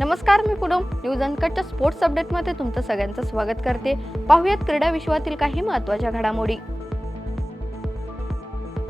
नमस्कार मी पुनम. न्यूज अनकटच्या स्पोर्ट्स अपडेटमध्ये तुमचं सगळ्यांचं स्वागत करते. पाहुयात क्रीडा विश्वातील काही महत्त्वाच्या घडामोडी.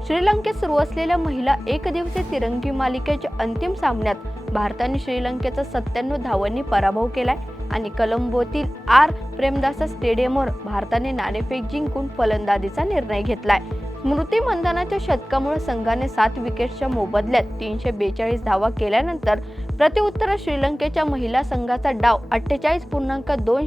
श्रीलंकेत सुरू असलेल्या महिला एकदिवसीय तिरंगी मालिकेच्या अंतिम सामन्यात भारताने श्रीलंकेचा सत्त्याण्णव धावांनी पराभव केलाय आणि कलंबोतील आर. प्रेमदासा स्टेडियमवर भारताने नाणेफेक जिंकून फलंदाजीचा निर्णय घेतलाय. स्मृती मंदानाच्या शतकामुळे संघाने सात विकेटच्या मोबदल्यात तीनशे बेचाळीस धावा केल्यानंतर प्रत्युत्तर श्रीलंकेच्या महिला संघाचा डाव अठ्ठेचाळीस पूर्णांक दोन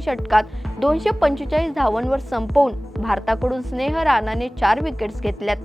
षटकात दोनशे पंचेचाळीस धावांवर संपवून भारताकडून स्नेह राणाने चार विकेट्स घेतल्यात.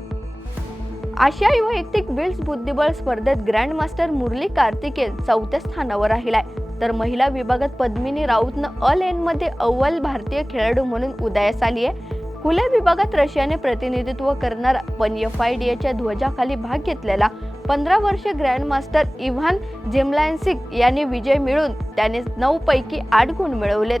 आशिया वैयक्तिक बिल्ड्स बुद्धिबळ स्पर्धेत ग्रँडमास्टर मुरली कार्तिकेय चौथ्या स्थानावर राहिलाय. तर महिला विभागात पद्मिनी राऊतनं अल एनमध्ये अव्वल भारतीय खेळाडू म्हणून उदयास आली आहे. खुल्या विभागात रशियाने प्रतिनिधित्व करणारा पण एफ आय डी एच्या ध्वजाखाली भाग घेतलेला पंधरा वर्ष ग्रँडमास्टर इव्हान जेमलायन्सिक यांनी विजय मिळवून त्याने नऊ पैकी आठ गुण मिळवलेत.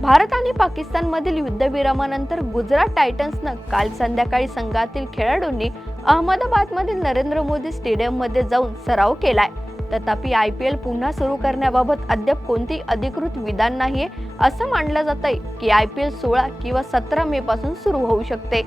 भारत आणि पाकिस्तानमधील युद्धविरामानंतर गुजरात टायटन्सनं काल संध्याकाळी संघातील खेळाडूंनी अहमदाबादमधील नरेंद्र मोदी स्टेडियममध्ये जाऊन सराव केलाय. तथापि आय पी एल पुन्हा सुरू करण्याबाबत अद्याप कोणतेही अधिकृत विधान नाहीये असं मानलं जात आहे की आय पी एल सोळा किंवा सतरा मे पासून सुरू होऊ शकते.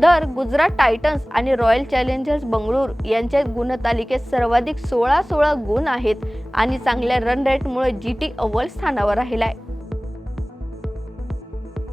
दर गुजरात टायटन्स आणि रॉयल चॅलेंजर्स बंगळूर यांच्या गुणतालिकेत सर्वाधिक सोळा सोळा गुण आहेत आणि चांगल्या रन रेटमुळे जी टी अव्वल स्थानावर राहिलाय.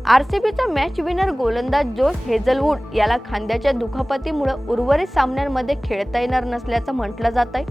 आरसीबीचा मॅच विनर गोलंदाज जोश हेझलवूड याला खांद्याच्या दुखापतीमुळे उर्वरित सामन्यांमध्ये खेळता येणार नसल्याचं म्हटलं जात आहे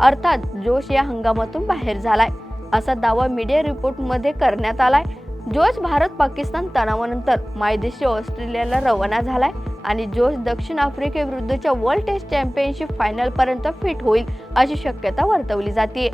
अर्थात जोश या हंगामातून बाहेर झालाय असा दावा मीडिया रिपोर्टमध्ये करण्यात आलाय. जोश भारत पाकिस्तान तणावानंतर मायदेशी ऑस्ट्रेलियाला रवाना झालाय आणि जोश दक्षिण आफ्रिकेविरुद्धच्या वर्ल्ड टेस्ट चॅम्पियनशिप फायनल पर्यंत फिट होईल अशी शक्यता वर्तवली जाते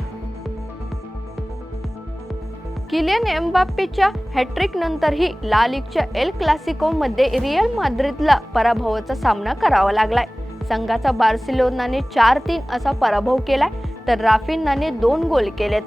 किलियन एम्बाप्पेच्या हॅट्रिक नंतरही ला लीगच्या एल क्लासिको मध्ये रिअल माद्रिदला पराभवाचा सामना करावा लागलाय. संघाचा बार्सिलोनाने चार तीन असा पराभव केलाय तर राफिनाने दोन गोल केलेत.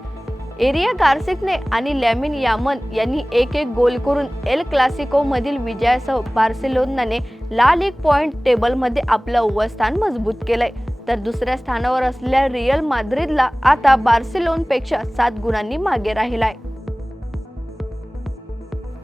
एरिया गार्सिकने आणि लॅमिन यामन यांनी एक एक गोल करून एल क्लासिको मधील विजयासह बार्सिलोनाने ला लीग पॉइंट टेबलमध्ये आपलं अव्वल स्थान मजबूत केलंय. तर दुसऱ्या स्थानावर असलेल्या रिअल माद्रिदला आता बार्सिलोनपेक्षा सात गुणांनी मागे राहिलाय.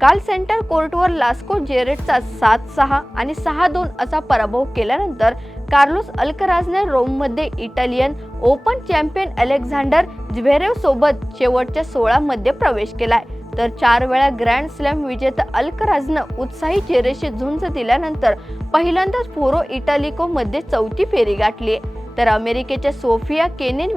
काल सेंटर कोर्टवर लास्को जेरेटचा सात सहा आणि सहा दोन असा पराभव केल्यानंतर कार्लोस अल्कराजने रोममध्ये Italian Open champion Alexander Zverev सोबत शेवटच्या सोळा मध्ये प्रवेश केलाय. तर चार वेळा ग्रँड स्लॅम विजेता अल्कराजनं उत्साही चेहऱ्याशी झुंज दिल्यानंतर पहिल्यांदाच फोरो इटालिको मध्ये चौथी फेरी गाठली तर अमेरिकेच्या सोफिया केनिन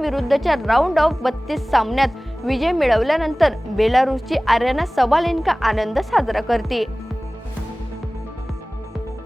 विरुद्धच्या राऊंड ऑफ बत्तीस सामन्यात विजय मिळवल्यानंतर बेलारूसची आर्याना सबालेन्का आनंद साजरा करते.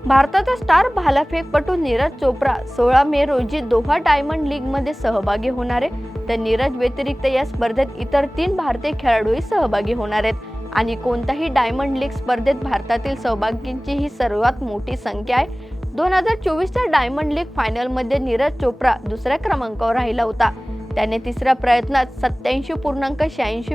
भारताचा स्टार भालाफेकपटू नीरज चोप्रा सोळा मे रोजी दोहा डायमंड लीगमध्ये सहभागी होणार आहे तर नीरज व्यतिरिक्त या स्पर्धेत इतर तीन भारतीय खेळाडूही सहभागी होणार आहेत. आणि कोणत्याही डायमंड लीग स्पर्धेत भारतातील सहभागींची ही सर्वात मोठी संख्या आहे. दोन हजार चोवीसच्या डायमंड लीग फायनलमध्ये नीरज चोप्रा दुसऱ्या क्रमांकावर राहिला होता. त्याने तिसऱ्या प्रयत्नात सत्याऐंशी पूर्णांक शहाऐंशी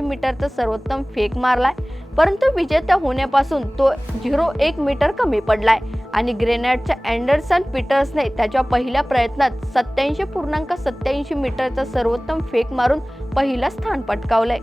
मीटरचा सर्वोत्तम फेक मारलाय. परंतु विजेता होण्यापासून तो झिरो एक मीटर कमी पडलाय. आणि ग्रेनाडच्या अँडरसन पीटर्सने त्याच्या पहिल्या प्रयत्नात सत्याऐंशी पूर्णांक सत्याऐंशी मीटरचा सर्वोत्तम फेक मारून पहिलं स्थान पटकावलंय.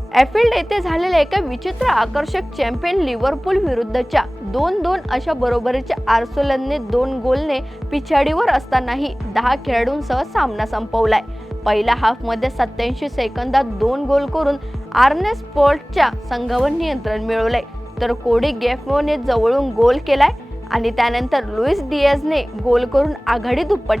एफिल्ड येथे झालेल्या एका विचित्र आकर्षक चॅम्पियन लिव्हरपूल विरुद्धच्या दोन दोन अशा बरोबरीच्या आर्सोलनने दोन गोलने पिछाडीवर असतानाही दहा खेळाडूंसह सामना संपवलाय. पहिल्या हाफमध्ये सत्याऐंशी सेकंदात दोन गोल करून आर्नेस पोर्टच्या संघावर नियंत्रण मिळवलंय. तर कोडी गेफमोने जवळून गोल केलाय आणि त्यानंतर लुईस डिएजने गोल करून आघाडी दुप्पट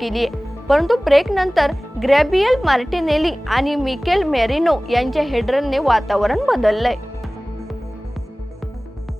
केली आहे. परंतु ब्रेक नंतर ग्रॅबियल मार्टिनेली आणि मिकेल मेरिनो यांच्या हेडरनने वातावरण बदललंय.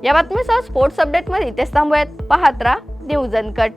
या बातमीसह स्पोर्ट्स अपडेटमध्ये इथेच थांबूयात. पाहत राहा न्यूज अनकट.